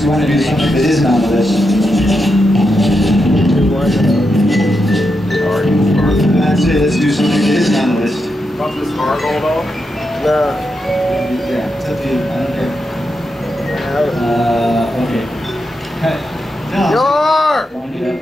You want to do something that isn't on the list. That's it. Let's do something that isn't on the list. About this Marvel though? No. Yeah, it's up to you. I don't care. Uh, okay. Cut. No. Want that?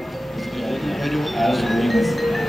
I was reading this.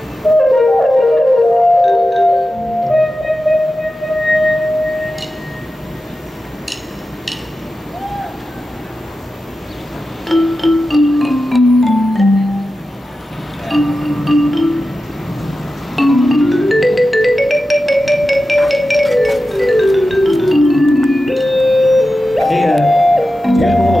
Hey, uh,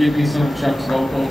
give me some Chuck's vocal?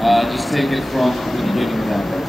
Uh, just take it from the beginning of that verse.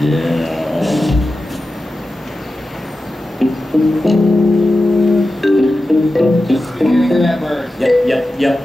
Yeah. Just the beginning of that verse. Yep, yep, yep.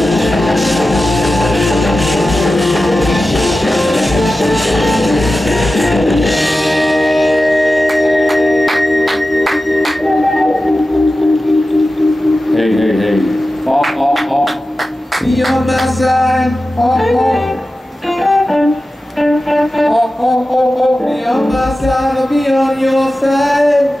my will be on your side.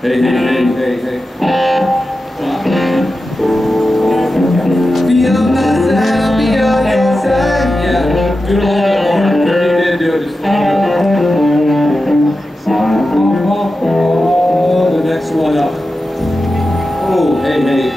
Hey, hey, hey, hey, hey. Be on my side, I'll be on your side. Yeah, do a little bit more. Dirty did do it just a little bit. Oh, the next one up. Oh, hey, hey.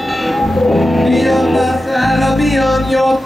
Be on my side, I'll be on your.